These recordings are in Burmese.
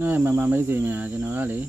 နော်မမမိတ်ဆွေများကျွန်တော်ကလေ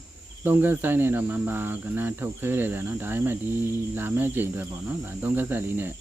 သုံးကက်ဆိုင်နဲ့တော့မမကနန်းထုတ်ခဲတယ်ဗျာနော်ဒါပေမဲ့ဒီလာမဲ့ချိန်အတွက်ပေါ့နော်ဒါသုံးကက်ဆိုင်လေးနဲ့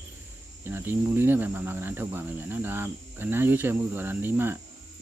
ကျွန်တော်ဒီမူလေးနဲ့ပဲမမကနန်းထုတ်ပါမယ်ဗျာနော်ဒါကနန်းရွေးချယ်မှုဆိုတာနီးမှ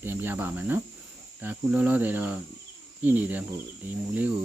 တင်ပြပါမယ်နော်ဒါခုလောလောဆယ်တော့ကြည့်နေတဲ့မှုဒီမူလေးကို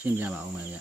ရှင်းပြပါဦးမယ်ဗျာ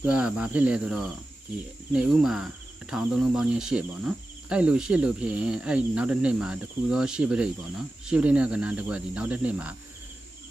သူကဘာဖြစ်လဲဆိုတော့ဒီနှစ်ဦးမှာအထောင်သုံးလုံးပေါင်းချင်းရှစ်ပေါ့နော်အဲ့လိုရှစ်လို့ဖြစ်ရင်အဲ့နောက်တစ်နှစ်မှာတစ်ခုသောရှစ်ပရိတ်ပေါ့နော်ရှစ်ပရိတ်နဲ့ကနန်းတစ်ခွက်ဒီနောက်တစ်နှစ်မှာ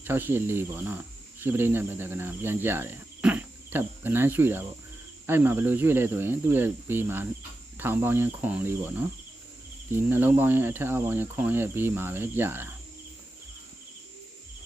684ပေါ့နော်ရှေ့ပရိနဲ့ပတ်သက်ကနန်းပြန်ကြတယ်ထပ်ကနန်းရွှေ့တာပေါ့အဲ့မှာဘယ်လိုရွှေ့လဲဆိုရင်သူ့ရဲ့ဘေးမှာထောင်ပေါင်းရင်ခွန်လေးပေါ့နော်ဒီနှလုံးပေါင်းရင်အထက်အောက်ပေါင်းရင်ခွန်ရဲ့ဘေးမှာပဲကြတာ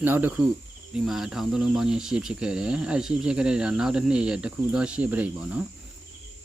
နောက်တစ်ခုဒီမှာထောင်သုံးလုံးပေါင်းရင်ရှေ့ဖြစ်ခဲ့တယ်အဲ့ရှေ့ဖြစ်ခဲ့တဲ့နောက်တစ်နှစ်ရဲ့တစ်ခုသောရှေ့ပရိပေါ့နော်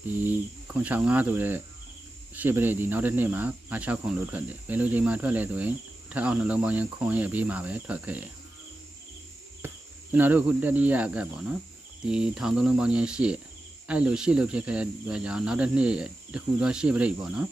ဒီခွန်ဆောင်ငါဆိုတဲ့ရှေ့ပရိဒီနောက်တစ်နှစ်မှာ56ခွန်လို့ထွက်တယ်ဘယ်လိုချိန်မှာထွက်လဲဆိုရင်ထက်အောက်နှလုံးပေါင်းရင်ခွန်ရဲ့ဘေးမှာပဲထွက်ခဲ့တယ် ကျွန်တော်တို့အခုတတိယကပ်ပေါ့နော်ဒီထောင်သုံးလုံးပေါင်းချင်းရှေ့အဲ့လိုရှေ့လို့ဖြစ်ခဲ့တဲ့အတွက်ကြောင့်နောက်တစ်နှစ်တစ်ခုသောရှေ့ပရိတ်ပေါ့နော်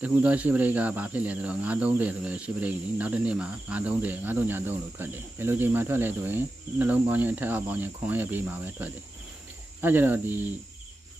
တစ်ခုသောရှေ့ပရိတ်ကဘာဖြစ်လဲဆိုတော့930ဆိုတဲ့ရှေ့ပရိတ်ကြီးနောက်တစ်နှစ်မှာ930 933လို့ထွက်တယ်ဘယ်လိုချိန်မှာထွက်လဲဆိုရင်နှလုံးပေါင်းချင်းအထက်အောက်ပေါင်းချင်းခွန်ရဲ့ဘေးမှာပဲထွက်တယ်အဲ့ကြတော့ဒီ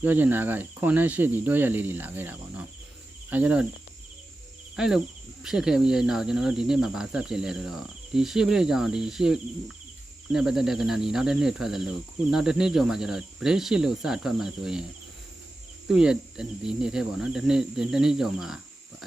ပြောချင်တာကခွန်နဲ့ရှေ့ဒီတွဲရက်လေးတွေလာခဲ့တာပေါ့နော်အဲ့ကြတော့အဲ့လိုဖြစ်ခဲ့ပြီးတဲ့နောက်ကျွန်တော်တို့ဒီနေ့မှာဗာဆက်ဖြစ်လဲဆိုတော့ဒီရှေ့ပရိတ်ကြောင့်ဒီရှေ့ နဲ့ပတ်သက်တဲ့ကဏ္ဍဒီနောက်တစ်နှစ်ထွက်တယ်လို့ခုနောက်တစ်နှစ်ကျော်မှကျတော့ break ရှစ်လို့စထွက်မှဆိုရင်သူ့ရဲ့ဒီနှစ်ထဲပေါ့နော်တစ်နှစ်ဒီတစ်နှစ်ကျော်မှ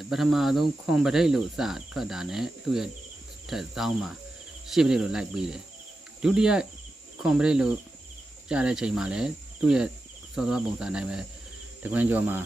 ပထမဆုံးခွန်ပရိတ်လို့စထွက်တာနဲ့သူ့ရဲ့ထက်စောင်းမှာရှစ်ပရိတ်လို့လိုက်ပေးတယ်ဒုတိယခွန်ပရိတ်လို့ကြားတဲ့ချိန်မှာလည်းသူ့ရဲ့စောစောပုံစံတိုင်းပဲတကွန်းကျော်မှာ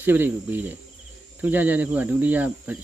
ရှစ်ပရိတ်လို့ပေးတယ်ထူးခြားချက်တစ်ခုကဒုတိယ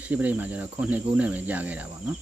ရှစ်ပရိတ်မှာကျတော့ခွန်နှစ်ကိုးနဲ့ပဲကြားခဲ့တာပေါ့နော်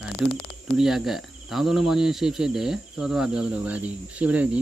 အဲဒုဒုတိယက တောင်းသုံးလုံးပေါင်းချင်းရှေ့ဖြစ်တယ်စောစောကပြောသလိုပဲဒီရှေ့ပရိတ်ဒီ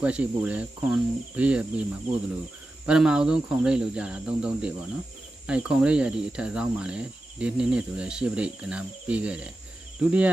ကွက်ရှိပို့တယ်ခွန်ဘေးရဲ့ဘေးမှာပို့သလိုပထမအောင်ဆုံးခွန်ပရိတ်လို့ကြတာ331ပေါ့နော်အဲဒီခွန်ပရိတ်ရဲ့ဒီအထက်ဆောင်မှာလည်းဒီနှစ်နှစ်ဆိုတဲ့ရှေ့ပရိတ်ကနန်းပေးခဲ့တယ်ဒုတိယ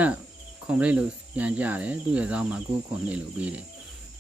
ခွန်ပရိတ်လို့ပြန်ကြတယ်သူ့ရဲ့ဆောင်မှာ9ခွန်နှစ်လို့ပေးတယ်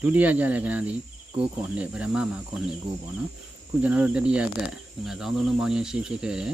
ဒုတိယကြတဲ့ကနန်းဒီ9ခွန်နှစ်ပထမမှာခွန်နှစ်9ပေါ့နော်ခုကျွန်တော်တို့တတိယကဒီမှာတောင်းသုံးလုံးပေါင်းချင်းရှေ့ဖြစ်ခဲ့တယ်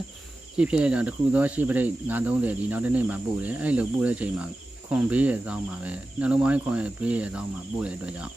ရှေ့ဖြစ်တဲ့ကြောင့်တစ်ခုသောရှေ့ပရိတ်930ဒီနောက်တစ်နေ့မှာပို့တယ်အဲ့လိုပို့တဲ့ချိန်မှာ ခွန်ဘေးရဲ့အကြောင်းမှာပဲနှလုံးပိုင်းခွန်ရဲ့ဘေးရဲ့အကြောင်းမှာပို့တဲ့အတွက်ကြောင့်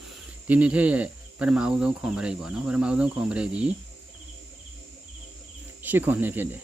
ဒီနေ့ထက်ရဲ့ပထမအဦးဆုံးခွန်ပရိတ်ပေါ့နော်ပထမအဦးဆုံးခွန်ပရိတ်ဒီရှစ်ခွန်နှစ်ဖြစ်တယ်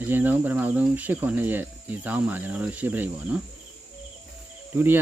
အရင်ဆုံးပထမအဦးဆုံးရှစ်ခွန်နှစ်ရဲ့ဒီဇောင်းမှာကျွန်တော်တို့ရှစ်ပရိတ်ပေါ့နော်ဒုတိယ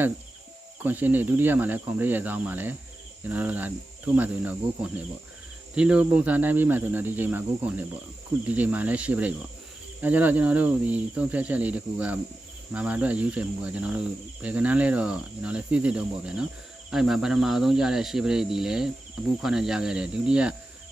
ခွန်ရှင်းနှစ်ဒုတိယမှာလည်းခွန်ပရိတ်ရဲ့ဇောင်းမှာလည်းကျွန်တော်တို့ကထိုးမှဆိုရင်တော့9ခွန်နှစ်ပေါ့ဒီလိုပုံစံတိုင်းပြီးမှဆိုရင်တော့ဒီချိန်မှာ9ခွန်နှစ်ပေါ့အခုဒီချိန်မှာလည်းရှစ်ပရိတ်ပေါ့အဲကြတော့ကျွန်တော်တို့ဒီသုံးဖြတ်ချက်လေးတစ်ခုက မာမာအတွက်ရွေးချယ်မှုကကျွန်တော်တို့ဘယ်ကနန်းလဲတော့ကျွန်တော်လည်းစစ်စစ်တုံးပေါ့ဗျာနော်အဲ့မှာပထမဆုံးကြတဲ့ရှေးပရိတ်ဒီလည်းအပူခွနဲ့ကြားခဲ့တယ်ဒုတိယ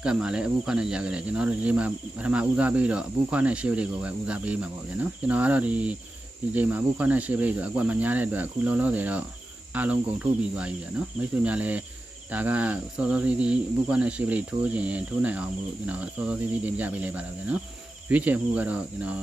ကတ်မှာလည်းအပူခွနဲ့ကြားခဲ့တယ်ကျွန်တော်တို့ဒီမှာပထမဦးစားပေးတော့အပူခွနဲ့ရှေးပရိတ်ကိုပဲဦးစားပေးမှာပေါ့ဗျာနော်ကျွန်တော်ကတော့ဒီဒီချိန်မှာအပူခွနဲ့ရှေးပရိတ်ဆိုအကွက်မများတဲ့အတွက်အခုလုံးလုံးတယ်တော့အားလုံးကုန်ထုတ်ပြီးသွားပြီဗျာနော်မိတ်ဆွေများလည်းဒါကစောစောစီးစီးအပူခွနဲ့ရှေးပရိတ်ထိုးခြင်းထိုးနိုင်အောင်မို့ကျွန်တော်စောစောစီးစီးတင်ပြပေးလိုက်ပါတော့ဗျာနော်ရွေးချယ်မှုကတော့ကျွန်တော်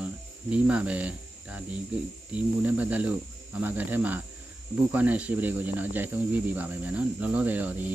နီးမှပဲ ဒါဒီဒီမူနဲ့ပတ်သက်လို့မမကန်ထဲမှာအပူခွားနဲ့ရှေ့ပရိကိုကျွန်တော်အကြိုက်ဆုံးရွေးပေးပါမယ်ဗျာနော်လောလောဆယ်တော့ဒီ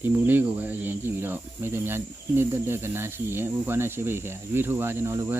ဒီမူလေးကိုပဲအရင်ကြည့်ပြီးတော့မိတ်ဆွေများနှစ်သက်တဲ့ကဏ္ဍရှိရင်အပူခွားနဲ့ရှေ့ပရိခဲရွေးထိုးပါကျွန်တော်လိုပဲ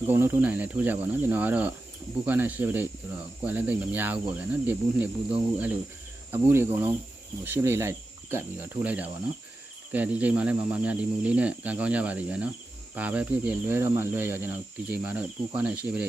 အကုန်လုံးထိုးနိုင်လဲထိုးကြပါနော်ကျွန်တော်ကတော့အပူခွားနဲ့ရှေ့ပရိဆိုတော့ကွက်လက်သိမ့်မများဘူးပေါ့ဗျာနော်တစ်ပူးနှစ်ပူးသုံးပူးအဲ့လိုအပူတွေအကုန်လုံးဟိုရှေ့ပရိလိုက်ကတ်ပြီးတော့ထိုးလိုက်တာပေါ့နော်ကဲဒီချိန်မှာလည်းမမများဒီမူလေးနဲ့ကန်ကောင်းကြပါသေးဗျာနော်ဘာပဲဖြစ်ဖြစ်လွဲတော့မှလွဲရောကျွန်တော်ဒီချိန်မှာတော့ပူခွားနဲ့ရှေ့ပရိ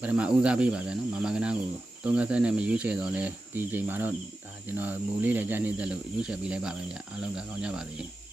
ပထမဦးစားပေးပါဗျာနော်မမကနာကိုသုံးသက်ဆက်နဲ့မရွေးချယ်တော့လဲဒီချိန်မှာတော့ဒါကျွန်တော်မူလေးလည်းကြားနေတယ်လို့ရွေးချယ်ပေးလိုက်ပါမယ်ဗျာအားလုံးကကောင်းကြပါစေ။